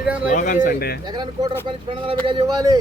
ఎకరానికి కోటి రూపాయలు ఇచ్చి రెండు వందల యాభై గజాలు ఇవ్వాలి.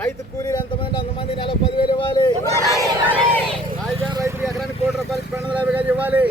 రైతు కూలీలు ఎంతమంది అంతమంది నెల పదివేలు ఇవ్వాలి. రాజధాని రైతుకి ఎకరానికి కోటి రూపాయలు ఇచ్చి రెండు వందల యాభై గజాలు ఇవ్వాలి.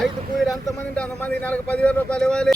రైతు కూలీలు ఎంతమంది అంతమంది నెలకు పదివేల రూపాయలు ఇవ్వాలి.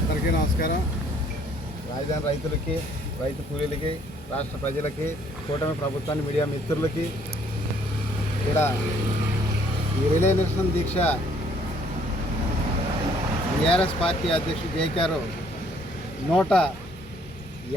అందరికీ నమస్కారం. రాజధాని రైతులకి రైతు కూలీలకి రాష్ట్ర ప్రజలకి కూటమి ప్రభుత్వాన్ని మీడియా మిత్రులకి ఇక్కడ ఈ రిలే నిరసన దీక్ష టీఆర్ఎస్ పార్టీ అధ్యక్షుడు జేకారు నూట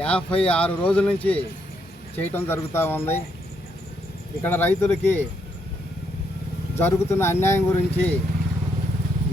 యాభై ఆరు రోజుల నుంచి చేయటం జరుగుతూ ఉంది. ఇక్కడ రైతులకి జరుగుతున్న అన్యాయం గురించి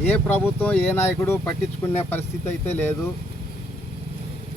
ఏ ప్రభుత్వం ఏ నాయకుడు పట్టించుకునే పరిస్థితి అయితే లేదు.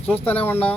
చూస్తూనే ఉన్నాం.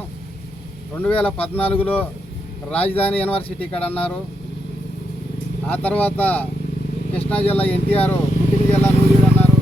రెండు వేల పద్నాలుగులో రాజధాని యూనివర్సిటీ ఇక్కడ అన్నారు. ఆ తర్వాత కృష్ణా జిల్లా ఎన్టీఆర్ పుట్టిన జిల్లా నూరు అన్నారు.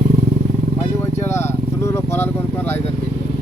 మళ్ళీ వచ్చేలా తులూరులో పొలాలు కొనుక్కొని రాజధాని పెట్టారు.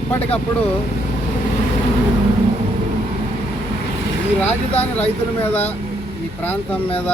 ఎప్పటికప్పుడు ఈ రాజధాని రైతుల మీద ఈ ప్రాంతం మీద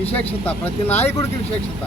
విశేషత ప్రతి నాయకుడికి విశేషత.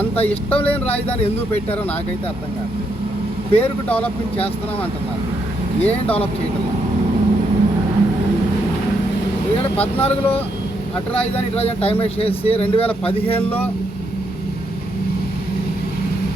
అంత ఇష్టం లేని రాజధాని ఎందుకు పెట్టారో నాకైతే అర్థం కాదు. పేరుకు డెవలప్మెంట్ చేస్తున్నాం అంటున్నారు. ఏం డెవలప్ చేయటం ఎందుకంటే పద్నాలుగులో అటు రాజధాని ఇటు రాజధాని టైం వేస్ట్ చేసి రెండు వేల పదిహేనులో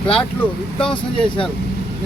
ఫ్లాట్లు విధ్వంసం చేశారు.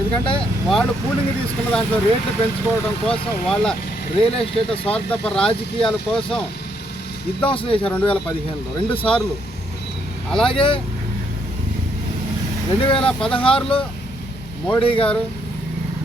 ఎందుకంటే వాళ్ళు కూలింగ్ తీసుకున్న దాంట్లో రేట్లు పెంచుకోవడం కోసం వాళ్ళ రియల్ ఎస్టేట్ స్వార్థప రాజకీయాల కోసం విధ్వంసం చేశారు రెండు వేల పదిహేనులో రెండు సార్లు. అలాగే రెండు వేల పదహారులో మోడీ గారు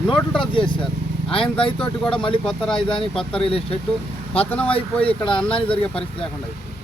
నోట్లు రద్దు చేశారు. ఆయన దయతోటి కూడా మళ్ళీ కొత్త రాజధాని కొత్త రియల్ ఎస్టేట్ పతనం అయిపోయి ఇక్కడ అన్నాన్ని జరిగే పరిస్థితి లేకుండా అయిపోయింది.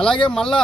అలాగే మళ్ళా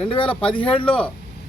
రెండు వేల పదిహేడులో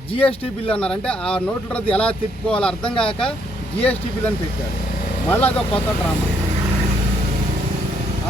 జిఎస్టీ బిల్ అన్నారు. అంటే ఆ నోట్ల రద్దు ఎలా తిప్పుకోవాలో అర్థం కాక జిఎస్టీ బిల్ అని పెట్టారు. మళ్ళీ అదొక కొత్త డ్రామా.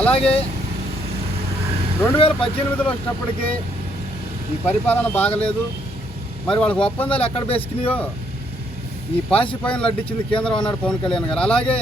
అలాగే రెండు వేల పద్దెనిమిదిలో వచ్చినప్పటికీ ఈ పరిపాలన బాగలేదు. మరి వాళ్ళకి ఒప్పందాలు ఎక్కడ బేసుకున్నాయో ఈ పాసిపోయిన లడ్డిచ్చింది కేంద్రం అన్నాడు పవన్ కళ్యాణ్ గారు. అలాగే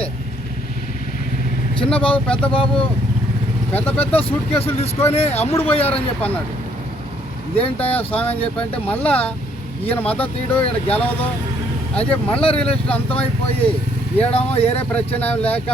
చిన్న బాబు పెద్ద బాబు పెద్ద పెద్ద సూట్ కేసులు తీసుకొని అమ్ముడు పోయారని చెప్పి అన్నాడు. ఇదేంటయా స్వామి అని చెప్పి అంటే మళ్ళా ఈయన మద్దతు తీయడం ఈయన గెలవదు అని చెప్పి మళ్ళీ రియల్ అంతమైపోయి ఏడమో ఏరే ప్రత్యామ్నాయం లేక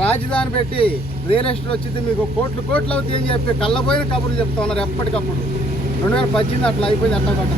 రాజధాని పెట్టి రియల్ ఎస్టేట్ వచ్చింది. మీకు కోట్లు కోట్లు అవుతాయి అని చెప్పి కళ్ళబోయిన కబుర్లు చెప్తా ఉన్నారు ఎప్పటికప్పుడు. రెండు వేల పద్దెనిమిది అట్లా అయిపోయింది అట్లా కొట్ట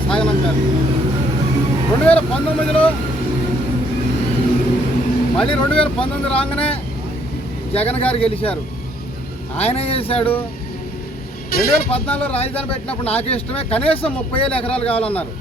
కాదు రెండు వేల పంతొమ్మిదిలో మళ్ళీ రెండు వేల పంతొమ్మిది రాగానే జగన్ గారు గెలిచారు. ఆయన చేశాడు? రెండు వేల పద్నాలుగులో రాజధాని పెట్టినప్పుడు నాకు ఇష్టమే కనీసం ముప్పై వేల ఎకరాలు కావాలన్నారు.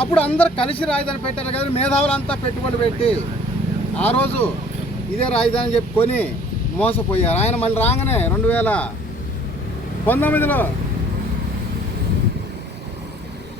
అప్పుడు అందరు కలిసి రాజధాని పెట్టారు కదా మేధావులంతా పెట్టుబడి పెట్టి ఆ రోజు ఇదే రాజధాని చెప్పుకొని మోసపోయారు. ఆయన మళ్ళీ రాగానే రెండు వేల పంతొమ్మిదిలో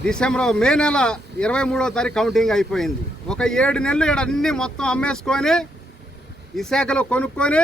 డిసెంబర్ మే నెల ఇరవై మూడో తారీఖు కౌంటింగ్ అయిపోయింది. ఒక ఏడు నెలలు ఇక్కడ అన్నీ మొత్తం అమ్మేసుకొని విశాఖలో కొనుక్కొని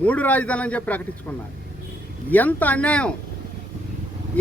మూడు రాజధానులు అని చెప్పి ప్రకటించుకున్నారు. ఎంత అన్యాయం?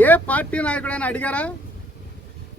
ఏ పార్టీ నాయకుడైనా అడిగారా?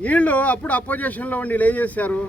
వీళ్ళు అప్పుడు అపోజిషన్లో ఉండి ఏం చేశారు?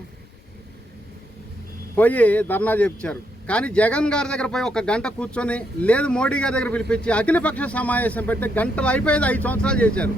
పోయి ధర్నా చేపించారు. కానీ జగన్ గారి దగ్గర పోయి ఒక గంట కూర్చొని లేదు మోడీ గారి దగ్గర పిలిపించి అఖిలపక్ష సమావేశం పెట్టి గంటలు అయిపోయేది ఐదు సంవత్సరాలు చేశారు.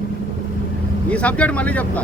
ఈ సబ్జెక్ట్ మళ్ళీ చెప్తా.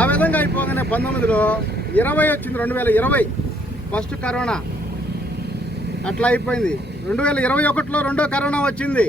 ఆ విధంగా అయిపోగానే పంతొమ్మిదిలో ఇరవై వచ్చింది రెండు వేల ఇరవై. First corona. అట్లా అయిపోయింది. రెండు వేల ఇరవై ఒకటిలో రెండో కరోనా వచ్చింది.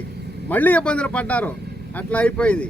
మళ్ళీ ఇబ్బందులు పడ్డారు. అట్లా అయిపోయింది.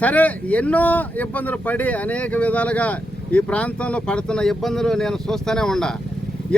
సరే ఎన్నో ఇబ్బందులు పడి అనేక విధాలుగా ఈ ప్రాంతంలో పడుతున్న ఇబ్బందులు నేను చూస్తూనే ఉండా.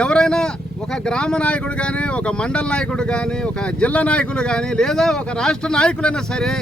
ఎవరైనా ఒక గ్రామ నాయకుడు కానీ ఒక మండల నాయకుడు కానీ ఒక జిల్లా నాయకులు కానీ లేదా ఒక రాష్ట్ర నాయకులైనా సరే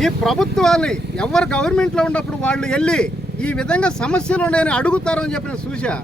ఈ ప్రభుత్వాన్ని ఎవరు గవర్నమెంట్లో ఉన్నప్పుడు వాళ్ళు వెళ్ళి ఈ విధంగా సమస్యలు ఉన్నాయని అడుగుతారని చెప్పిన చెప్పి నేను చూసా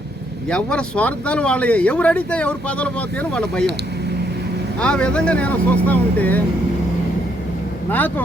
ఎవరి స్వార్థాలు వాళ్ళు ఎవరు అడిగితే ఎవరు పదవులు పోతాయని వాళ్ళ భయం. ఆ విధంగా నేను చూస్తూ ఉంటే నాకు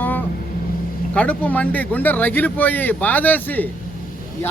కడుపు మండి గుండె రగిలిపోయి బాధేసి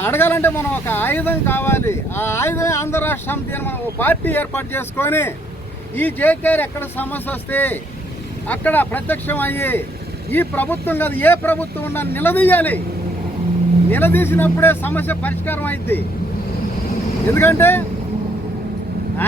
అడగాలంటే మనం ఒక ఆయుధం కావాలి. ఆ ఆయుధమే ఆంధ్ర రాష్ట్ర సమితి అని మనం ఒక పార్టీ ఏర్పాటు చేసుకొని ఈ జేకేఆర్ ఎక్కడ సమస్య వస్తే అక్కడ ప్రత్యక్షం అయ్యి ఈ ప్రభుత్వం కాదు ఏ ప్రభుత్వం ఉన్నా నిలదీయాలి. నిలదీసినప్పుడే సమస్య పరిష్కారం అయింది ఎందుకంటే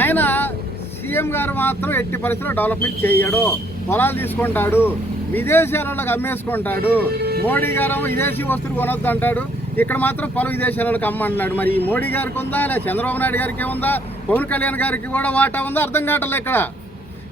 ఆయన సీఎం గారు మాత్రం ఎట్టి పరిస్థితుల్లో డెవలప్మెంట్ చేయడు. పొలాలు తీసుకుంటాడు. విదేశాలకు అమ్మేసుకుంటాడు. మోడీ గారు విదేశీ వస్తువులు కొనొద్దు అంటాడు. ఇక్కడ మాత్రం పలు విదేశాలకు అమ్మంటున్నాడు మరి ఈ మోడీ గారికి ఉందా? లేదా చంద్రబాబు నాయుడు గారికి ఉందా? పవన్ కళ్యాణ్ గారికి కూడా వాటా ఉందా? అర్థం కావట్లేదు ఇక్కడ.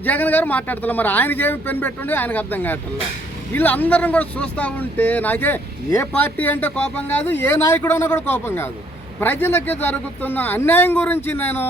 జగన్ గారు మాట్లాడుతున్నారు మరి ఆయనకి ఏమి పెన్ పెట్టుండి? ఆయనకు అర్థం కావట్లే వీళ్ళందరం కూడా చూస్తూ ఉంటే నాకే ఏ పార్టీ అంటే కోపం కాదు ఏ నాయకుడు అన్నా కూడా కోపం కాదు. ప్రజలకి జరుగుతున్న అన్యాయం గురించి నేను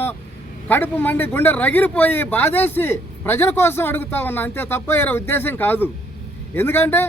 కడుపు మండి గుండె రగిలిపోయి బాధేసి ప్రజల కోసం అడుగుతా ఉన్నా. అంతే తప్ప వేరే ఉద్దేశం కాదు. ఎందుకంటే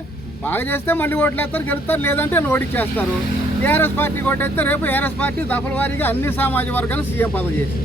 బాగా చేస్తే మళ్ళీ ఓట్లు వేస్తారు గెలుస్తారు లేదంటే ఓడిచ్చేస్తారు. టీఆర్ఎస్ పార్టీ ఓటేస్తే రేపు ఏఆర్ఎస్ పార్టీ దఫల వారీగా అన్ని సామాజిక వర్గాలు సీఎం పదవి చేసి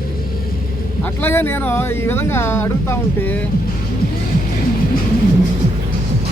అట్లాగే నేను ఈ విధంగా అడుగుతా ఉంటే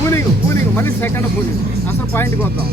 కూలింగ్ కూలింగ్ మళ్ళీ సెకండ్ కూలింగ్ అసలు పాయింట్కి వద్దాం.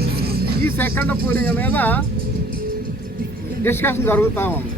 ఈ సెకండ్ కూలింగ్ మీద డిస్కషన్ జరుగుతూ ఉంది.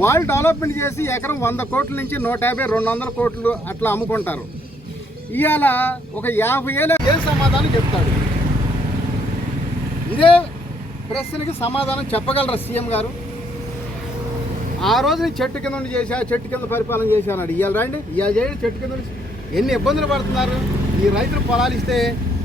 వాళ్ళు డెవలప్మెంట్ చేసి ఎకరం వంద కోట్ల నుంచి నూట యాభై రెండు వందల కోట్లు అట్లా అమ్ముకుంటారు. ఇవాళ ఒక యాభై ఏళ్ళ ఏ సమాధానం చెప్తాడు? ఇదే ప్రశ్నకి సమాధానం చెప్పగలరా సీఎం గారు? ఆ రోజు నేను చెట్టు కింద ఉండి చేశా చెట్టు కింద పరిపాలన చేశాను ఇవాళ రండి ఇవాళ చేయండి చెట్టు కింద ఎన్ని ఇబ్బందులు పడుతున్నారు? ఈ రైతులు పొలాలు ఇస్తే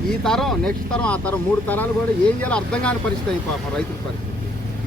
ఈ తరం నెక్స్ట్ తరం ఆ తరం మూడు తరాలు కూడా ఏం చేయాలో అర్థం కాని పరిస్థితి అయి పాపం రైతుల పరిస్థితి.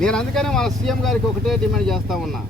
నేను అందుకనే మన సీఎం గారికి ఒకటే డిమాండ్ చేస్తూ ఉన్నా.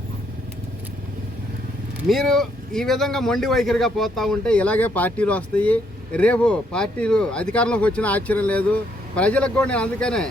మీరు ఈ విధంగా మొండి వైఖరిగా పోతూ ఉంటే ఇలాగే పార్టీలు వస్తాయి. రేపు పార్టీలు అధికారంలోకి వచ్చిన ఆశ్చర్యం లేదు. ప్రజలకు కూడా నేను అందుకనే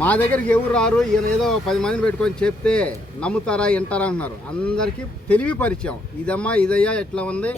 మా దగ్గరికి ఎవరు రారు? ఈయన ఏదో పది మందిని పెట్టుకొని చెప్తే నమ్ముతారా వింటారా అంటున్నారు. అందరికీ తెలివి పరిచయం. ఇదమ్మా ఇదయ్యా ఎట్లా ఉంది?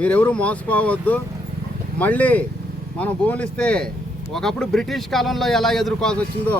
మీరెవరు మోసపోవద్దు. మళ్ళీ మనం భూములు ఇస్తే ఒకప్పుడు బ్రిటిష్ కాలంలో ఎలా ఎదుర్కోవాల్సి వచ్చిందో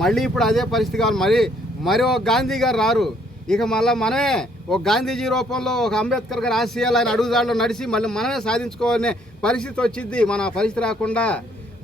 మళ్ళీ ఇప్పుడు అదే పరిస్థితి కావాలి మరి మరి ఒక గాంధీ గారు రారు. ఇక మళ్ళీ మనమే ఒక గాంధీజీ రూపంలో ఒక అంబేద్కర్ గారు ఆశయాలు ఆయన అడుగుదాడిలో నడిచి మళ్ళీ మనమే సాధించుకోవాలనే పరిస్థితి వచ్చింది. మన పరిస్థితి రాకుండా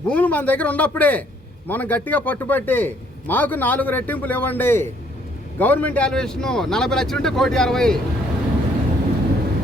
భూములు మన దగ్గర ఉన్నప్పుడే మనం గట్టిగా పట్టుబట్టి మాకు నాలుగు రెట్టింపులు ఇవ్వండి. గవర్నమెంట్ వాల్యుయేషన్ నలభై లక్షలు ఉంటే కోటి అరవై.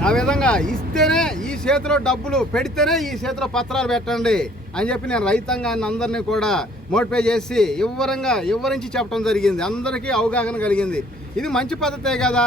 ఆ విధంగా ఇస్తేనే ఈ చేతిలో డబ్బులు పెడితేనే ఈ చేతిలో పత్రాలు పెట్టండి అని చెప్పి నేను రైతాంగాన్ని అందరినీ కూడా మోటివేట్ చేసి వివరంగా వివరించి చెప్పడం జరిగింది. అందరికీ అవగాహన కలిగింది. ఇది మంచి పద్ధతే కదా?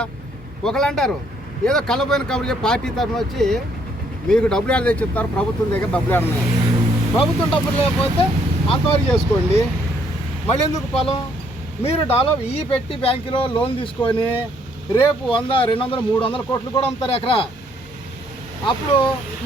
ఒకళ్ళు అంటారు ఏదో కలపోయిన కబుర్లు చెప్పి పార్టీ తరఫున వచ్చి మీకు డబ్బులు ఏడ తెచ్చిస్తారు ప్రభుత్వం దగ్గర డబ్బులు ఏడన్నారు ప్రభుత్వం డబ్బులు లేకపోతే అంతవరకు చేసుకోండి. మళ్ళీ ఎందుకు పొలం? మీరు డాలో ఈ పెట్టి బ్యాంకులో లోన్ తీసుకొని రేపు వంద రెండు వందలు మూడు వందల కోట్లు కూడా అమ్ముతారు ఎకరా. అప్పుడు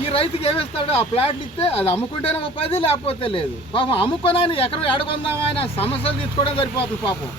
ఈ రైతుకి ఏమిస్తాడు ఆ ప్లాట్లు ఇస్తే అది అమ్ముకుంటేనే ఉపాధి లేకపోతే లేదు. పాపం అమ్ముకొని ఆయన ఎకరం ఎడగొందామా ఆయన? సమస్యలు తీసుకోవడం సరిపోతుంది పాపం.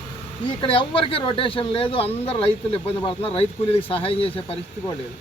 ఇక్కడ ఎవరికి రొటేషన్ లేదు. అందరు రైతులు ఇబ్బంది పడుతున్నారు. రైతు కూలీలకు సహాయం చేసే పరిస్థితి కూడా లేదు.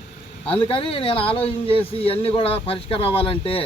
అందుకని నేను ఆలోచన చేసి ఇవన్నీ కూడా పరిష్కారం అవ్వాలంటే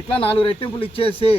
ఇట్లా నాలుగు రెట్టింపులు ఇచ్చేసి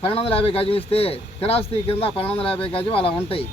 పన్నెండు వందల యాభై గజం ఇస్తే స్థిరాస్తి కింద పన్నెండు వందల యాభై గజం అలా ఉంటాయి.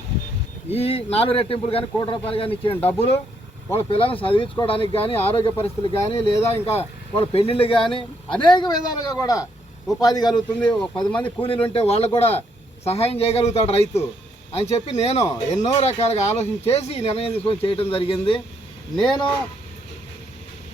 ఈ నాలుగు రెట్టింపులు కానీ కోటి రూపాయలు కానీ ఇచ్చిన డబ్బులు వాళ్ళ పిల్లల్ని చదివించుకోవడానికి కానీ ఆరోగ్య పరిస్థితులు కానీ లేదా ఇంకా వాళ్ళ పెళ్ళిళ్ళు కానీ అనేక విధాలుగా కూడా ఉపాధి కలుగుతుంది. ఒక పది మంది కూలీలు ఉంటే వాళ్ళకు కూడా సహాయం చేయగలుగుతాడు రైతు అని చెప్పి నేను ఎన్నో రకాలుగా ఆలోచన చేసి నిర్ణయం తీసుకొని చేయడం జరిగింది. నేను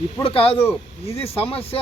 ఇప్పుడు కాదు ఇది సమస్య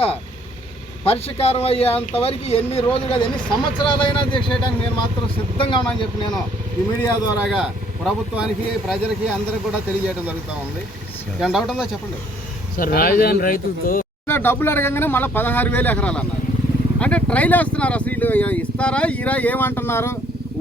పరిష్కారం అయ్యేంతవరకు ఎన్ని రోజులు కాదు ఎన్ని సంవత్సరాలైనా దీక్ష చేయడానికి నేను మాత్రం సిద్ధంగా ఉన్నానని చెప్పి నేను ఈ మీడియా ద్వారాగా ప్రభుత్వానికి ప్రజలకి అందరికి కూడా తెలియజేయడం జరుగుతూ ఉంది. ఏమైనా డౌట్ ఉందో చెప్పండి? సార్ రాజధాని రైతులతో డబ్బులు అడగంగానే మళ్ళీ పదహారు వేలు ఎకరాలు అన్నారు. అంటే ట్రైల్ వేస్తున్నారు? అసలు వీళ్ళు ఇస్తారా? ఈరా ఏమంటున్నారు?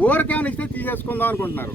ఊరికేమైనా ఇస్తే తీసేసుకుందాం అనుకుంటున్నారు.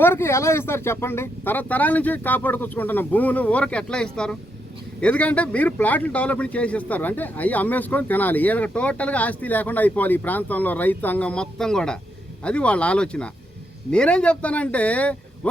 ఊరికి ఎలా ఇస్తారు చెప్పండి? తరతరాల నుంచి కాపాడుకొచ్చుకుంటున్న భూములు ఊరికి ఎట్లా ఇస్తారు? ఎందుకంటే మీరు ప్లాట్లు డెవలప్మెంట్ చేసి ఇస్తారు అంటే అవి అమ్మేసుకొని తినాలి. ఈడ టోటల్గా ఆస్తి లేకుండా అయిపోవాలి ఈ ప్రాంతంలో రైతాంగం మొత్తం కూడా. అది వాళ్ళ ఆలోచన. నేనేం చెప్తానంటే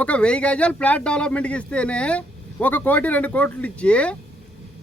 ఒక వెయ్యి గజాలు ప్లాట్ డెవలప్మెంట్కి ఇస్తేనే ఒక కోటి రెండు కోట్లు ఇచ్చి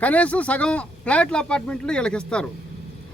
కనీసం సగం ఫ్లాట్లు అపార్ట్మెంట్లు వీళ్ళకి ఇస్తారు.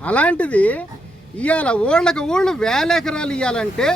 అలాంటిది ఇవాళ ఊళ్ళకి ఊళ్ళు వేల ఎకరాలు ఇవ్వాలంటే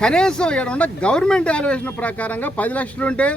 కనీసం ఇక్కడ ఉన్న గవర్నమెంట్ వాల్యుయేషన్ ప్రకారంగా పది లక్షలు ఉంటే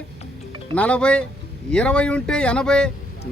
నలభై ఇరవై ఉంటే ఎనభై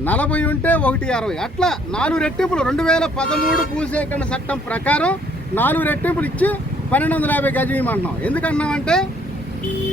నలభై ఉంటే ఒకటి అరవై. అట్లా నాలుగు రెట్టింపులు రెండు వేల పదమూడు భూసేకరణ చట్టం ప్రకారం నాలుగు రెట్టింపులు ఇచ్చి పన్నెండు వందల యాభై గజం ఇవ్వమంటున్నాం ఎందుకన్నామంటే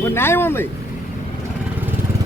ఒక న్యాయం ఉంది.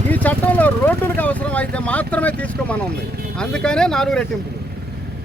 ఈ చట్టంలో రోడ్డులకు అవసరం అయితే మాత్రమే తీసుకోమని ఉంది. అందుకనే నాలుగు రెట్టింపులు.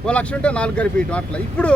ఓ లక్ష ఉంటే నాలుగు గరిపీయటం అట్లా. ఇప్పుడు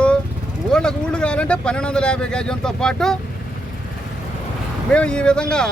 ఊళ్ళకు ఊళ్ళు కావాలంటే పన్నెండు వందల యాభై గజంతో పాటు మేము ఈ విధంగా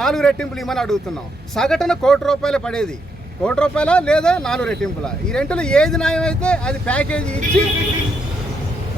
నాలుగు రెట్టింపులు ఇవ్వమని అడుగుతున్నాం. సగటున కోటి రూపాయలు పడేది. కోటి రూపాయల లేదా నాలుగు రెట్టింపుల? ఈ రెండులో ఏది న్యాయం అయితే అది ప్యాకేజీ ఇచ్చి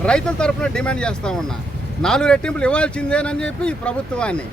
రైతుల తరఫున డిమాండ్ చేస్తా ఉన్నా. నాలుగు రెట్టింపులు ఇవ్వాల్సిందేనని చెప్పి ఈ ప్రభుత్వాన్ని.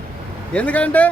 ఎందుకంటే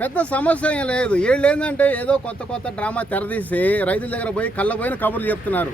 పెద్ద సమస్య ఏం లేదు. వీళ్ళు ఏంటంటే ఏదో కొత్త కొత్త డ్రామా తెరదీసి రైతుల దగ్గర పోయి కళ్ళపోయిన కబుర్లు చెప్తున్నారు.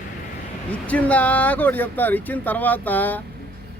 ఇచ్చిందాక ఒకటి చెప్తారు. ఇచ్చిన తర్వాత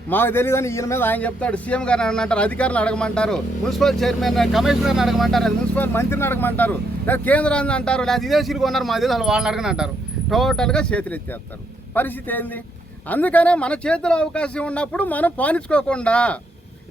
మాకు తెలియదని ఈయన మీద ఆయన చెప్తాడు. సీఎం గారు అని అంటారు అధికారులు అడగమంటారు మున్సిపల్ చైర్మన్ కమిషనర్ని అడగమంటారు అది మున్సిపల్ మంత్రిని అడగమంటారు లేదా కేంద్రాన్ని అంటారు లేదా ఇదే సిరుగు ఉన్నారు మా తెలియదు వాళ్ళని అడగని అంటారు. టోటల్గా చేతులు ఎత్తేస్తారు. పరిస్థితి ఏంది? అందుకనే మన చేతిలో అవకాశం ఉన్నప్పుడు మనం పాలించుకోకుండా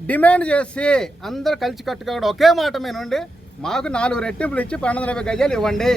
డిమాండ్ చేసి అందరు కలిసి కట్టుకోకుండా ఒకే మాట మీనండి మాకు నాలుగు రెట్టింపులు ఇచ్చి పన్నెండు యాభై గజాలు ఇవ్వండి.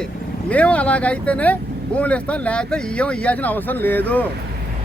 మేము అలాగైతేనే భూములు ఇస్తాం లేకపోతే ఇయ్యం ఇవ్వాల్సిన అవసరం లేదు.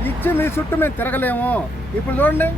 ఇచ్చి మీ చుట్టూ మేము తిరగలేము. ఇప్పుడు చూడండి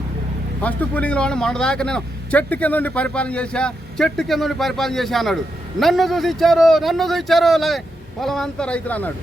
ఫస్ట్ కూలింగ్లో ఉన్న మొన్న దాకా నేను చెట్టు కింద ఉండి పరిపాలన చేశా చెట్టు కింద ఉండి పరిపాలన చేశా అన్నాడు. నన్ను చూసి ఇచ్చారు నన్ను చూసి ఇచ్చారు లే- పొలం అంతా రైతులు అన్నాడు.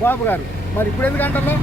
బాబు గారు మరి ఇప్పుడు ఎందుకంటారు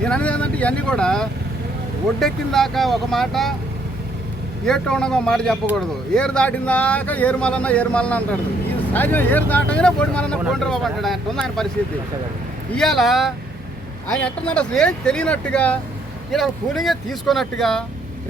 నేను అనేది ఏంటంటే ఇవన్నీ కూడా ఒడ్డెక్కిన దాకా ఒక మాట ఏటు ఉండగా ఒక మాట చెప్పకూడదు. ఏరు దాటిన దాకా ఏరుమలన్న ఏరుమలన్న అంటాడు. ఇది సహజం ఏరు దాటగానే పొడి మలన్న పోండ్రు బాబు అంటాడు ఆయన ఉంది ఆయన పరిస్థితి. ఇవాళ ఆయన ఎట్టున్నాడు అసలు ఏం తెలియనట్టుగా ఇలా కూలింగే తీసుకున్నట్టుగా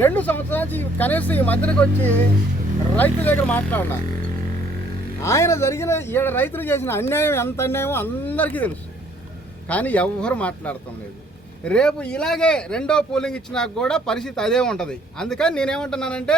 రెండు సంవత్సరాల నుంచి కనీసం ఈ మధ్యకి వచ్చి రైతుల దగ్గర మాట్లాడాల. ఆయన జరిగిన ఈడ రైతులు చేసిన అన్యాయం ఎంత అన్యాయం అందరికీ తెలుసు. కానీ ఎవ్వరు మాట్లాడటం లేదు. రేపు ఇలాగే రెండో పోలింగ్ ఇచ్చినా కూడా పరిస్థితి అదే ఉంటుంది. అందుకని నేనేమంటున్నానంటే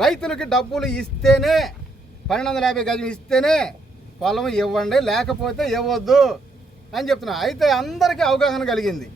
రైతులకి డబ్బులు ఇస్తేనే పన్నెండు వందల యాభై గజం ఇస్తేనే పొలం ఇవ్వండి లేకపోతే ఇవ్వద్దు అని చెప్తున్నా. అయితే అందరికీ అవగాహన కలిగింది.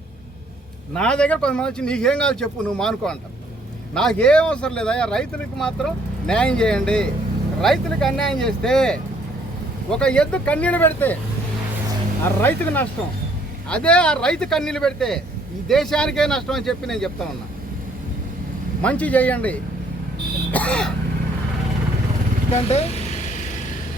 నా దగ్గర కొంతమంది వచ్చి నీకేం కావాలి చెప్పు నువ్వు మానుకో అంటారు. నాకేం అవసరం లేదా రైతులకు మాత్రం న్యాయం చేయండి. రైతులకు అన్యాయం చేస్తే ఒక ఎద్దు కన్నీళ్ళు పెడితే ఆ రైతుకు నష్టం. అదే ఆ రైతు కన్నీళ్ళు పెడితే ఈ దేశానికే నష్టం అని చెప్పి నేను చెప్తా ఉన్నా. మంచి చేయండి. ఎందుకంటే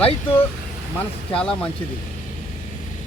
రైతు మనసు చాలా మంచిది.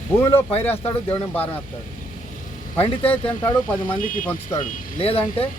భూమిలో పైరేస్తాడు దేవుని భారం వేస్తాడు. పండితే తింటాడు పది మందికి పంచుతాడు. లేదంటే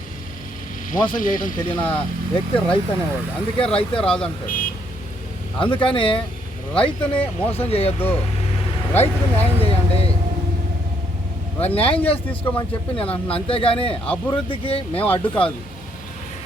మోసం చేయడం తెలియని వ్యక్తి రైతు అనేవాడు. అందుకే రైతే రాదు అంటాడు. అందుకని రైతుని మోసం చేయొద్దు. రైతుకు న్యాయం చేయండి. న్యాయం చేసి తీసుకోమని చెప్పి నేను అంటున్నాను అంతేగాని అభివృద్ధికి మేము అడ్డు కాదు.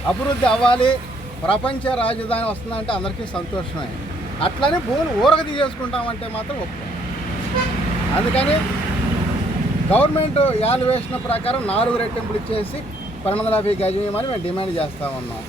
అభివృద్ధి అవ్వాలి. ప్రపంచ రాజధాని వస్తుందంటే అందరికీ సంతోషమే. అట్లనే భూములు ఊరగ తీసేసుకుంటామంటే మాత్రం ఒప్పుకో. అందుకని గవర్నమెంట్ యాలువేషన్ ప్రకారం నాలుగు రెట్టింపులు ఇచ్చేసి పన్నెండు వందల యాభై గజం ఇవ్వమని మేము డిమాండ్ చేస్తూ ఉన్నాం.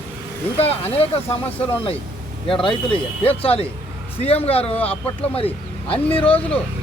ఇంకా అనేక సమస్యలు ఉన్నాయి. ఇక్కడ రైతులు తీర్చాలి. సీఎం గారు అప్పట్లో మరి అన్ని రోజులు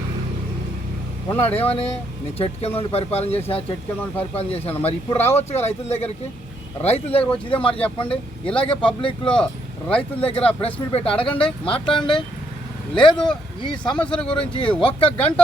ఉన్నాడు ఏమని? నేను చెట్టు కింద ఉండి పరిపాలన చేశాను చెట్టు కింద ఉండి పరిపాలన చేశాను మరి ఇప్పుడు రావచ్చుగా రైతుల దగ్గరికి? రైతుల దగ్గర వచ్చి ఇదే మాట చెప్పండి. ఇలాగే పబ్లిక్లో రైతుల దగ్గర ప్రెస్ మీట్ పెట్టి అడగండి మాట్లాడండి. లేదు ఈ సమస్యల గురించి ఒక్క గంట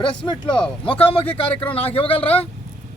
ప్రెస్ మీట్లో ముఖాముఖి కార్యక్రమం నాకు ఇవ్వగలరా?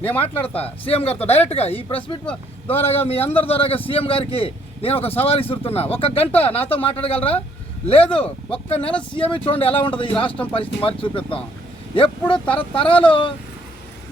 నేను మాట్లాడతా సీఎం గారితో డైరెక్ట్గా. ఈ ప్రెస్ మీట్ ద్వారాగా మీ అందరి ద్వారాగా సీఎం గారికి నేను ఒక సవాల్ ఇస్తున్నా ఒక గంట నాతో మాట్లాడగలరా? లేదు ఒక్క నెల సీఎం చూడండి ఎలా ఉంటుంది ఈ రాష్ట్రం పరిస్థితి మరి చూపిస్తాం ఎప్పుడు తరతరాలు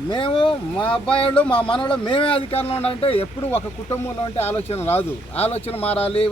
మేము మా అబ్బాయిలు మా మనవాళ్ళు మేమే అధికారంలో ఉండాలంటే ఎప్పుడు ఒక కుటుంబంలో ఉంటే ఆలోచన రాదు. ఆలోచన మారాలి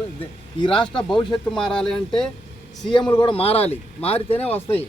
ఈ రాష్ట్ర భవిష్యత్తు మారాలి అంటే సీఎంలు కూడా మారాలి. మారితేనే వస్తాయి.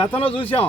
గతంలో చూసాం.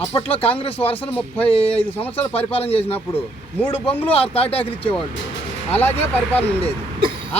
అప్పట్లో కాంగ్రెస్ వరుసలు ముప్పై ఐదు సంవత్సరాలు పరిపాలన చేసినప్పుడు మూడు బొంగులు ఆరు తాటాకులు ఇచ్చేవాళ్ళు. అలాగే పరిపాలన ఉండేది.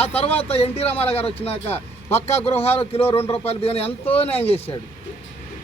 ఆ తర్వాత ఎన్టీ రామారావు గారు వచ్చినాక పక్కా గృహాలు కిలో రెండు రూపాయలు బియ్యం ఎంతో న్యాయం చేశాడు.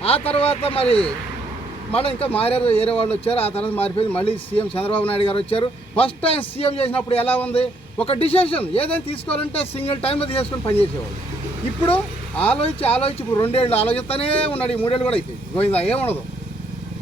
ఆ తర్వాత మరి మళ్ళీ ఇంకా మారారు వేరే వాళ్ళు వచ్చారు. ఆ తర్వాత మారిపోయింది. మళ్ళీ సీఎం చంద్రబాబు నాయుడు గారు వచ్చారు. ఫస్ట్ టైం సీఎం చేసినప్పుడు ఎలా ఉంది? ఒక డిసిషన్ ఏదైనా తీసుకోవాలంటే సింగిల్ టైంలో తీసుకొని పనిచేసేవాడు ఇప్పుడు ఆలోచించి ఆలోచించి ఇప్పుడు రెండేళ్ళు ఆలోచిస్తూనే ఉన్నాడు. ఈ మూడేళ్ళు కూడా అయిపోయింది. గోవిందా ఏముండదు.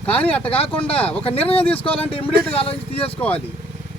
కానీ అట్ట కాకుండా ఒక నిర్ణయం తీసుకోవాలంటే ఇమ్మీడియట్గా ఆలోచించి తీసేసుకోవాలి.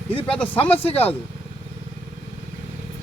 ఇది పెద్ద సమస్య కాదు.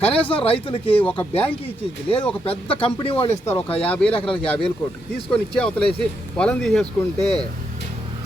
కనీసం రైతులకి ఒక బ్యాంక్ ఇచ్చి లేదు ఒక పెద్ద కంపెనీ వాళ్ళు ఇస్తారు ఒక యాభై వేలు ఎకరాలకు యాభై వేలు కోట్లు. తీసుకొని ఇచ్చే అవతలేసి పొలం తీసేసుకుంటే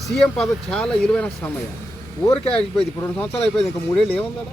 సీఎం పదవి చాలా ఇరువైన సమయం. ఊరికే ఆగిపోయింది. ఇప్పుడు రెండు సంవత్సరాలు అయిపోయింది. ఇంకా మూడేళ్ళు ఏముందా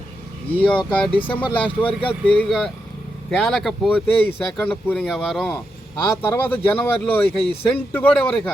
ఈ యొక్క డిసెంబర్ లాస్ట్ వరకు అది తేలకపోతే ఈ సెకండ్ పూలింగ్ వ్యవహారం. ఆ తర్వాత జనవరిలో ఇక ఈ సెంటు కూడా ఎవరు ఇక?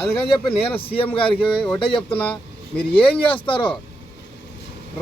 అందుకని చెప్పి నేను సీఎం గారికి ఒకటే చెప్తున్నా మీరు ఏం చేస్తారో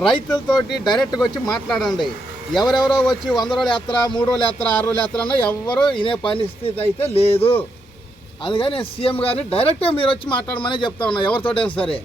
రైతులతోటి డైరెక్ట్గా వచ్చి మాట్లాడండి. ఎవరెవరో వచ్చి వంద రోజులు ఎత్తరా మూడు రోజులు ఎత్తరా ఆరు రోజులు ఎత్తరా అన్న ఎవరు వినే పరిస్థితి అయితే లేదు. అందుకని నేను సీఎం గారిని డైరెక్ట్గా మీరు వచ్చి మాట్లాడమని చెప్తా ఉన్నా ఎవరితోటైనా సరే.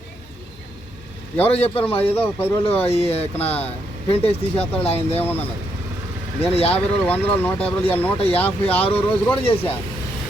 ఎవరో చెప్పారు మా ఏదో పది రోజులు ఈ ఇక్కడ పెయింట్ తీసేస్తాడు ఆయన ఏముందన్నారు నేను యాభై రోజులు వంద రోజులు నూట యాభై రోజులు నూట యాభై ఆరో రోజు కూడా చేశా.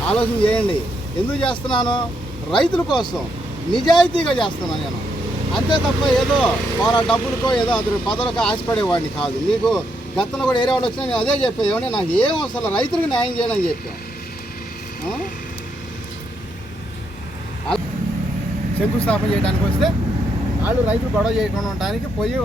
ఆలోచన చేయండి. ఎందుకు చేస్తున్నాను? రైతుల కోసం నిజాయితీగా చేస్తున్నాను నేను. అంతే తప్ప ఏదో వాళ్ళ డబ్బులకో ఏదో అతని పదవులకు ఆశపడేవాడిని కాదు. మీకు గతంలో కూడా ఏరే వాళ్ళు వచ్చినా నేను అదే చెప్పాను ఏమంటే నాకు ఏం అసలు రైతులకు న్యాయం చేయడం చెప్పాం. శంకుస్థాపన చేయడానికి వస్తే వాళ్ళు రైతులు గొడవ చేయకుండా ఉండడానికి పోయి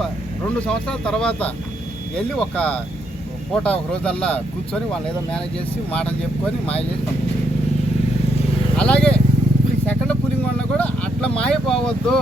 రెండు సంవత్సరాల తర్వాత వెళ్ళి ఒక పూట ఒక రోజల్లా కూర్చొని వాళ్ళు ఏదో మేనేజ్ చేసి మాటలు చెప్పుకొని మాయ చేసి అలాగే ఈ సెకండ్ పులింగ్ ఉన్న కూడా అట్లా మాయపోవద్దు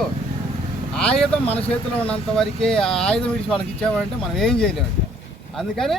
ఆయుధం మన చేతిలో ఉన్నంత వరకే ఆయుధం విడిచి వాళ్ళకి ఇచ్చామంటే మనం ఏం చేయలేమంటే అందుకని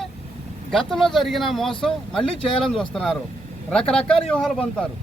గతంలో జరిగిన మోసం మళ్ళీ చేయాలని చూస్తున్నారు. రకరకాల వ్యూహాలు పొందుతారు.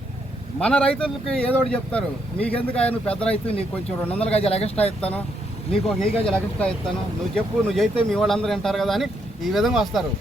మన రైతులకి ఏదో ఒకటి చెప్తారు. నీకెందుకు ఆయన? నువ్వు పెద్ద రైతు నీకు కొంచెం రెండు వందల గజలు ఎగస్ట్రా ఇస్తాను. నీకు ఒక వెయ్యి గజలు ఎగస్ట్రా ఇస్తాను. నువ్వు చెప్పు నువ్వు చేస్తే మీ వాళ్ళందరూ వింటారు కదా అని ఈ విధంగా వస్తారు.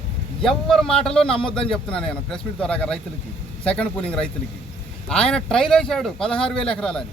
ఎవరి మాటలో నమ్మొద్దని చెప్తున్నాను నేను ప్రెస్ మీట్ ద్వారా రైతులకి సెకండ్ పూలింగ్ రైతులకి. ఆయన ట్రైల్ వేశాడు పదహారు వేల ఎకరాలని.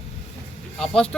ఆ ఫస్ట్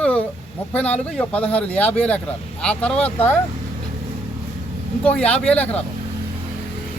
ముప్పై నాలుగు ఇక పదహారు యాభై వేల ఎకరాలు. ఆ తర్వాత ఇంకొక యాభై వేల ఎకరాలు.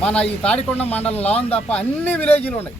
మన ఈ తాడికొండ మండలంలో ఉంది తప్ప అన్ని విలేజ్లు ఉన్నాయి.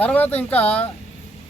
తర్వాత ఇంకా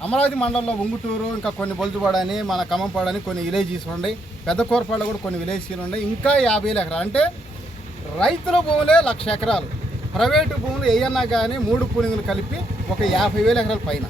అమరావతి మండలంలో ఉంగుటూరు ఇంకా కొన్ని బొల్జుపాడని మన ఖమ్మంపాడని కొన్ని విలేజెస్ ఉన్నాయి. పెద్ద కోరపాడు కూడా కొన్ని విలేజ్లు ఉన్నాయి. ఇంకా యాభై వేల ఎకరాలు అంటే రైతుల భూములే లక్ష ఎకరాలు. ప్రైవేటు భూములు ఏయన్నా కానీ మూడు కూలింగులు కలిపి ఒక యాభై వేల ఎకరాల పైన.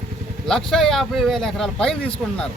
లక్ష యాభై వేల ఎకరాల పైన తీసుకుంటున్నారు.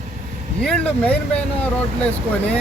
వీళ్ళు మెయిన్ మెయిన్ రోడ్లు వేసుకొని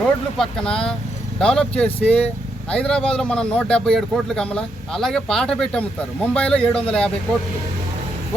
రోడ్లు పక్కన డెవలప్ చేసి హైదరాబాద్లో మనం నూట డెబ్బై ఏడు కోట్లకు అమ్మలా అలాగే పాట పెట్టి అమ్ముతారు. ముంబైలో ఏడు వందల యాభై కోట్లు.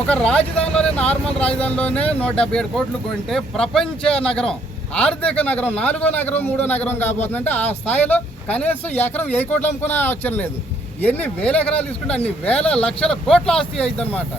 ఒక రాజధానిలోనే నార్మల్ రాజధానిలోనే నూట డెబ్బై ఏడు కోట్లు కొంటే ప్రపంచ నగరం ఆర్థిక నగరం నాలుగో నగరం మూడో నగరం కాబోతుందంటే ఆ స్థాయిలో కనీసం ఎకరం ఏ కోట్లు అమ్ముకున్నా అవసరం లేదు. ఎన్ని వేల ఎకరాలు తీసుకుంటే అన్ని వేల లక్షల కోట్ల ఆస్తి అయింది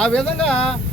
ఆ విధంగా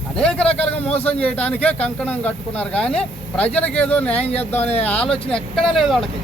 అనేక రకాలుగా మోసం చేయడానికే కంకణం కట్టుకున్నారు. కానీ ప్రజలకు ఏదో న్యాయం చేద్దామనే ఆలోచన ఎక్కడా లేదు వాళ్ళకి.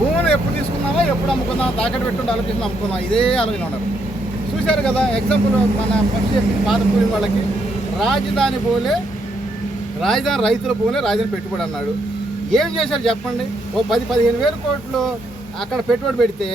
భూములు ఎప్పుడు తీసుకున్నామో ఎప్పుడు అమ్ముకుందాం తాకట్టు పెట్టుకుంటే ఆలోచించి అమ్ముకుందాం ఇదే ఆలోచన ఉన్నారు. చూశారు కదా ఎగ్జాంపుల్ మన ఫస్ట్ చెప్పిన పాత కూలి వాళ్ళకి రాజధాని పోలే రాజధాని రైతుల పోలే రాజధాని పెట్టుబడి అన్నాడు. ఏం చేశారు చెప్పండి? ఓ పది పదిహేను వేల కోట్లు అక్కడ పెట్టుబడి పెడితే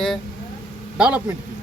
డెవలప్మెంట్కి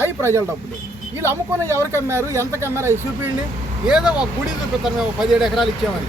అవి ప్రజల డబ్బులు. వీళ్ళు అమ్ముకుని ఎవరికి అమ్మారు? ఎంతకు అమ్మారు? అవి చూపించండి. ఏదో ఒక గుడి చూపిస్తారు మేము ఒక పదిహేడు ఎకరాలు ఇచ్చామని.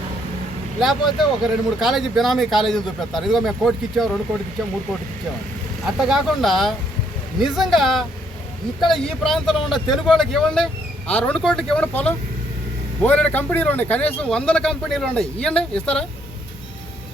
లేకపోతే ఒక రెండు మూడు కాలేజీ బినామీ కాలేజీలు చూపిస్తారు. ఇదిగో మేము కోటికి ఇచ్చాం రెండు కోటికి ఇచ్చాం మూడు కోటికి ఇచ్చాము అట్ట కాకుండా నిజంగా ఇక్కడ ఈ ప్రాంతంలో ఉన్న తెలుగు వాళ్ళకి ఇవ్వండి ఆ రెండు కోట్లకి ఇవ్వండి పొలం. బోరెడు కంపెనీలు ఉన్నాయి కనీసం వందల కంపెనీలు ఉన్నాయి. ఇవ్వండి ఇస్తారా?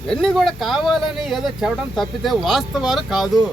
ఇవన్నీ కూడా కావాలని ఏదో చెప్పడం తప్పితే వాస్తవాలు కాదు.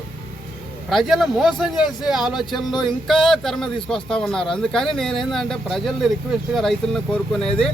ప్రజలు మోసం చేసే ఆలోచనలు ఇంకా తెర మీద తీసుకొస్తా ఉన్నారు. అందుకని నేనేందంటే ప్రజల్ని రిక్వెస్ట్గా రైతులను కోరుకునేది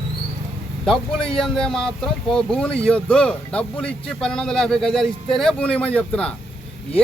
డబ్బులు ఇయ్యందే మాత్రం భూములు ఇవ్వద్దు డబ్బులు ఇచ్చి పన్నెండు వందల యాభై గజాలు ఇస్తేనే భూములు ఇవ్వమని చెప్తున్నా.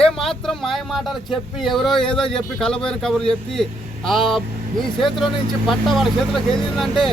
ఏ మాత్రం మాయ మాటలు చెప్పి ఎవరో ఏదో చెప్పి కలబోయిన కబుర్లు చెప్పి మీ చేతిలో నుంచి పట్ట వాళ్ళ చేతిలోకి వెళ్ళిందంటే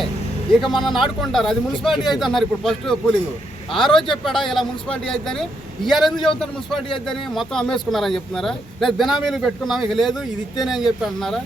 ఇక మనం నాడుకుంటారు. అది మున్సిపాలిటీ అయితే అన్నారు ఇప్పుడు ఫస్ట్ పూలింగ్. ఆ రోజు చెప్పాడా ఇలా మున్సిపాలిటీ అయిద్దని. ఇవాళ ఎందుకు చెబుతారు మున్సిపాలిటీ అయిద్దని మొత్తం అమ్మేసుకున్నారని చెప్తున్నారా? లేదు బినామీలు పెట్టుకున్నాం ఇక లేదు ఇది ఇస్తేనే అని చెప్పి అంటున్నారా?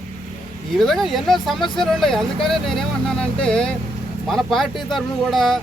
ఈ విధంగా ఎన్నో సమస్యలు ఉన్నాయి. అందుకనే నేనేమన్నానంటే మన పార్టీ తరఫున కూడా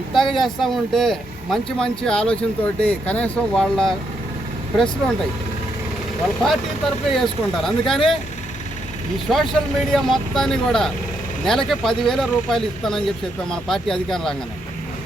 ఇట్లాగే చేస్తూ ఉంటే మంచి మంచి ఆలోచనతోటి కనీసం వాళ్ళ ప్రెస్లు ఉంటాయి. వాళ్ళ పార్టీ తరఫున చేసుకుంటారు. అందుకని ఈ సోషల్ మీడియా మొత్తాన్ని కూడా నెలకి పదివేల రూపాయలు ఇస్తానని చెప్పి చెప్పాం మన పార్టీ అధికార రంగానే.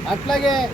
అట్లాగే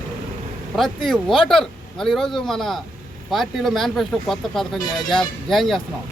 ప్రతి ఓటర్ మళ్ళీ ఈరోజు మన పార్టీలో మేనిఫెస్టో కొత్త పథకం జా- జా- జాయిన్ చేస్తున్నాం.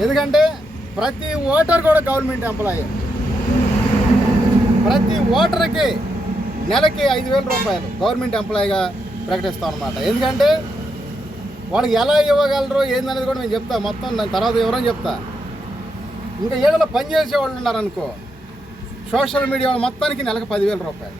ఎందుకంటే ప్రతి ఓటర్ కూడా గవర్నమెంట్ ఎంప్లాయీ. ప్రతి ఓటర్కి నెలకి ఐదు వేల రూపాయలు గవర్నమెంట్ ఎంప్లాయీగా ప్రకటిస్తాం అనమాట ఎందుకంటే వాళ్ళకి ఎలా ఇవ్వగలరు ఏందనేది కూడా నేను చెప్తా. మొత్తం దాని తర్వాత వివరం చెప్తా. ఇంకా ఏదైనా పనిచేసే వాళ్ళు ఉన్నారనుకో సోషల్ మీడియా వాళ్ళు మొత్తానికి నెలకు పదివేల రూపాయలు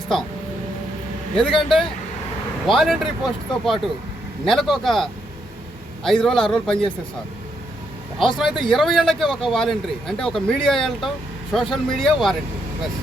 ఇస్తాం. ఎందుకంటే వాలంటరీ పోస్ట్తో పాటు నెలకు ఒక ఐదు రోజులు ఆరు రోజులు పనిచేస్తే సార్ అవసరమైతే ఇరవై ఏళ్ళకే ఒక వాలంటరీ అంటే ఒక మీడియా వెళ్ళటం సోషల్ మీడియా వారంటీ ప్లస్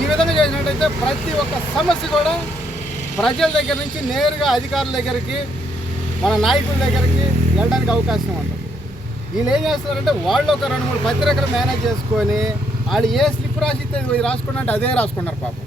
ఈ విధంగా చేసినట్టయితే ప్రతి ఒక్క సమస్య కూడా ప్రజల దగ్గర నుంచి నేరుగా అధికారుల దగ్గరికి మన నాయకుల దగ్గరికి వెళ్ళడానికి అవకాశం ఉంటుంది. వీళ్ళు ఏం చేస్తున్నారంటే వాళ్ళు ఒక రెండు మూడు పత్రికలు మేనేజ్ చేసుకొని వాళ్ళు ఏ స్లిప్ రాసిస్తే ఇది రాసుకున్నా అంటే అదే రాసుకున్నారు పాపం.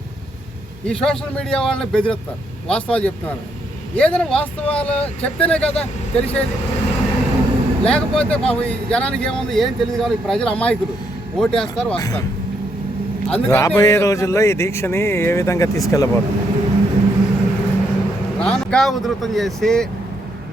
ఈ సోషల్ మీడియా వాళ్ళని బెదిరిస్తారు. వాస్తవాలు చెప్తున్నారు. ఏదైనా వాస్తవాలు చెప్తేనే కదా తెలిసేది. లేకపోతే పాపం ఈ జనానికి ఏముంది ఏం తెలియదు కాదు ఈ ప్రజలు అమాయకులు. ఓటేస్తారు వస్తారు. రాబోయే రోజుల్లో ఈ దీక్షని ఏ విధంగా తీసుకెళ్ళబోతుంది రానుగా ఉధృతం చేసి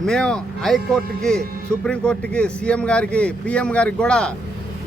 మేము హైకోర్టుకి సుప్రీంకోర్టుకి సీఎం గారికి పిఎం గారికి కూడా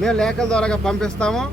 మేము లేఖల ద్వారాగా పంపిస్తాము.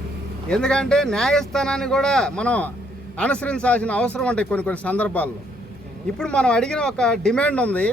ఎందుకంటే న్యాయస్థానాన్ని కూడా మనం అనుసరించాల్సిన అవసరం ఉంటాయి కొన్ని కొన్ని సందర్భాల్లో. ఇప్పుడు మనం అడిగిన ఒక డిమాండ్ ఉంది.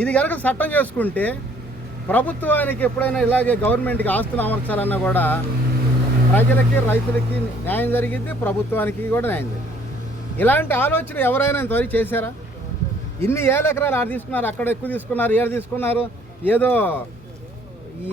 ఇది కనుక చట్టం చేసుకుంటే ప్రభుత్వానికి ఎప్పుడైనా ఇలాగే గవర్నమెంట్కి ఆస్తులు అమర్చాలన్నా కూడా ప్రజలకి రైతులకి న్యాయం జరిగింది ప్రభుత్వానికి కూడా న్యాయం జరిగింది. ఇలాంటి ఆలోచన ఎవరైనా ఇంతవరకు చేశారా? ఇన్ని ఏళ్ళ ఎకరాలు ఆడ తీసుకున్నారు అక్కడ ఎక్కువ తీసుకున్నారు ఏడు తీసుకున్నారు ఏదో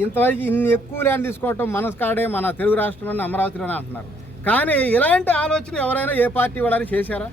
ఇంతవరకు ఇన్ని ఎక్కువ ల్యాండ్ తీసుకోవటం మన కాడే మన తెలుగు రాష్ట్రంలోనే అమరావతిలోనే అంటున్నారు. కానీ ఇలాంటి ఆలోచన ఎవరైనా ఏ పార్టీ వాళ్ళని చేశారా?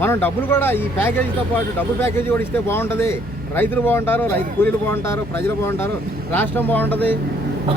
మనం డబ్బులు కూడా ఈ ప్యాకేజీతో పాటు డబ్బు ప్యాకేజీ కూడా ఇస్తే బాగుంటుంది. రైతులు బాగుంటారు రైతు కూలీలు బాగుంటారు ప్రజలు బాగుంటారు రాష్ట్రం బాగుంటుంది.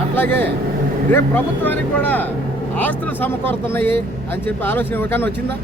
అట్లాగే రేపు ప్రభుత్వానికి కూడా ఆస్తులు సమకూరుతున్నాయి అని చెప్పి ఆలోచన ఎవరికైనా వచ్చిందా?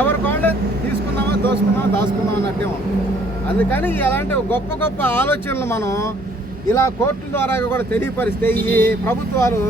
ఎవరి కాళ్ళు తీసుకుందామా దోసుకుందామా దాచుకుందాం అన్నట్టే ఉంది. అందుకని అలాంటి గొప్ప గొప్ప ఆలోచనలు మనం ఇలా కోర్టుల ద్వారా కూడా తెలియపరిస్తే ఈ ప్రభుత్వాలు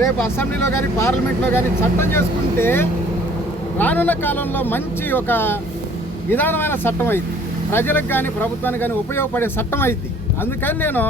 రేపు అసెంబ్లీలో కానీ పార్లమెంట్లో కానీ చట్టం చేసుకుంటే రానున్న కాలంలో మంచి ఒక విధానమైన చట్టం అయింది. ప్రజలకు కానీ ప్రభుత్వానికి కానీ ఉపయోగపడే చట్టం అయింది. అందుకని నేను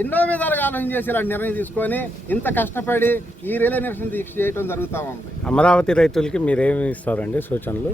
ఎన్నో విధాలుగా ఆలోచన చేసి ఇలాంటి నిర్ణయం తీసుకొని ఇంత కష్టపడి ఈ రిలే నిరసన దీక్ష చేయడం జరుగుతూ ఉంది. అమరావతి రైతులకి మీరేమి ఇస్తారండి సూచనలు?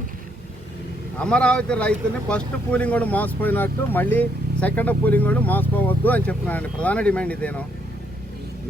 అమరావతి రైతుల్ని ఫస్ట్ పూలింగ్ కూడా మోసపోయినట్టు మళ్ళీ సెకండ్ పూలింగ్ కూడా మోసపోవద్దు అని చెప్తున్నానండి ప్రధాన డిమాండ్ ఇదేను.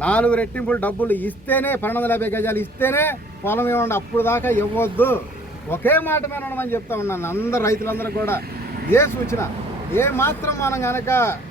నాలుగు రెట్టింపులు డబ్బులు ఇస్తేనే పన్నెండు వందల యాభై గజాలు ఇస్తేనే పొలం ఇవ్వండి అప్పుడు దాకా ఇవ్వద్దు. ఒకే మాట మీద చెప్తా ఉన్నాను. అందరు రైతులందరూ కూడా ఏ సూచన? ఏ మాత్రం మనం గనక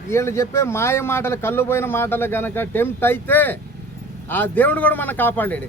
వీళ్ళు చెప్పే మాయ మాటలు కళ్ళు పోయిన మాటలు గనక టెంప్ట్ అయితే ఆ దేవుడు కూడా మనం కాపాడాడు.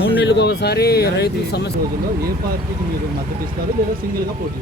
మూడు నెలలకు ఒకసారి రైతు సమస్య రోజుల్లో ఏ పార్టీకి మీరు మద్దతు ఇస్తారు లేదా సింగిల్గా పోటీ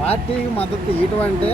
పార్టీకి మద్దతు ఇవ్వటం అంటే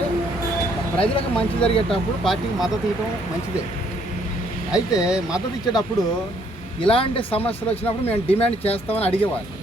ప్రజలకు మంచి జరిగేటప్పుడు పార్టీకి మద్దతు ఇవ్వటం మంచిదే. అయితే మద్దతు ఇచ్చేటప్పుడు ఇలాంటి సమస్యలు వచ్చినప్పుడు మేము డిమాండ్ చేస్తామని అడిగేవాళ్ళు.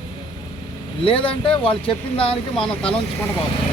లేదంటే వాళ్ళు చెప్పిన దానికి మనం తల ఉంచుకుంటూ పోతాం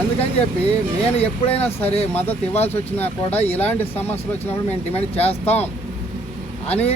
అందుకని చెప్పి నేను ఎప్పుడైనా సరే మద్దతు ఇవ్వాల్సి వచ్చినా కూడా ఇలాంటి సమస్యలు వచ్చినప్పుడు మేము డిమాండ్ చేస్తాం అని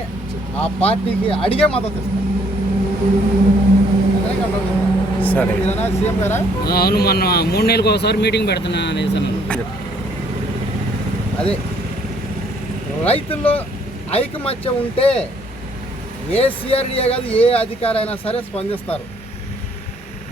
ఆ పార్టీకి అడిగే మద్దతు ఇస్తాం. సరే మీరేనా సీఎం గారా? అవును మొన్న మూడు నెలలకు ఒకసారి మీటింగ్ పెడుతున్నా. అదే. రైతుల్లో ఐకమత్యం ఉంటే ఏ సిఆర్డీఏ కాదు ఏ అధికారి అయినా సరే స్పందిస్తారు.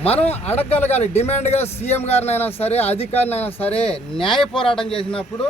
మనం అడగగలగాలి డిమాండ్గా సీఎం గారినైనా సరే అధికారినైనా సరే న్యాయ పోరాటం చేసినప్పుడు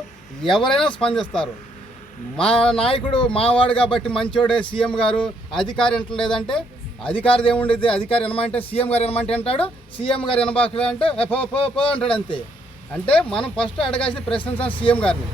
ఎవరైనా స్పందిస్తారు. మా నాయకుడు మావాడు కాబట్టి మంచోడే సీఎం గారు అధికారి లేదంటే అధికారిది ఏముండేది అధికారి వినమంటే సీఎం గారు వినమంటే అంటాడు సీఎం గారు వినబాకలే అంటే ఎఫో పో పో పో అంటాడు అంతే. అంటే మనం ఫస్ట్ అడగాల్సిన ప్రశ్నించాం సీఎం గారిని.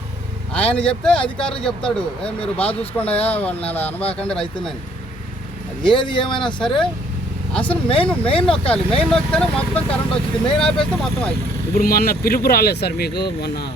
ఆయన చెప్తే అధికారులు చెప్తాడు "ఏ, మీరు బాగా చూసుకోండి అయ్యా వాళ్ళని అలా అనబాకండి రైతులని. ఏది ఏమైనా సరే అసలు మెయిన్ మెయిన్ నొక్కాలి. మెయిన్ నొక్కితేనే మొత్తం కరెంట్ వచ్చింది. మెయిన్ ఆపేస్తే మొత్తం అయిపోయింది. ఇప్పుడు మొన్న పిలుపు రాలేదు సార్ మీకు. మొన్న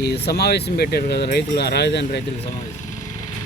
ఈ సమావేశం పెట్టారు కదా రైతుల రాజధాని రైతుల సమావేశం.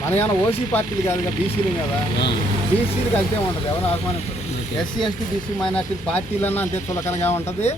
మన ఏమైనా ఓసీ పార్టీలు కాదు బీసీలు కదా? ఆ, బీసీలకు అంతే ఉంటుంది ఎవరు ఆహ్వానించరు. ఎస్సీ ఎస్టీ బీసీ మైనార్టీ పార్టీలన్నా అంతే చులకనగా ఉంటుంది.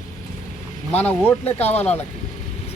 మన ఓట్లే కావాలి వాళ్ళకి.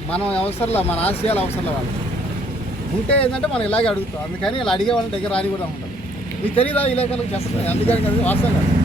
మనం అవసరంలా మన ఆశయాలు అవసరంలా వాళ్ళకి. ఉంటే ఏంటంటే మనం ఇలాగే అడుగుతాం. అందుకని ఇలా అడిగే వాళ్ళ దగ్గర రాని కూడా ఉంటుంది మీకు తెలియదా ఈ లేఖలు చెప్పండి. అందుకని కదా వాస్తవం కాదు.